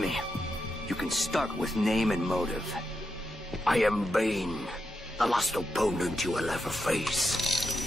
Me. You can start with name and motive. I am Bane, the last opponent you will ever face.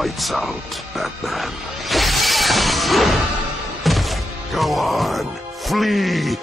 Lights out, Batman. Go on, flee!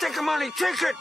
Take the money, take it!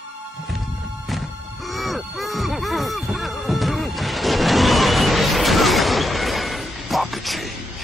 Pocket change.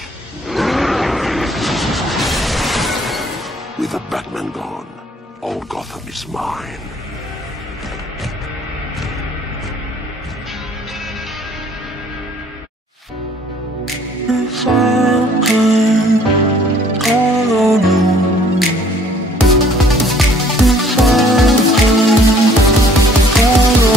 With the Batman gone, all Gotham is mine.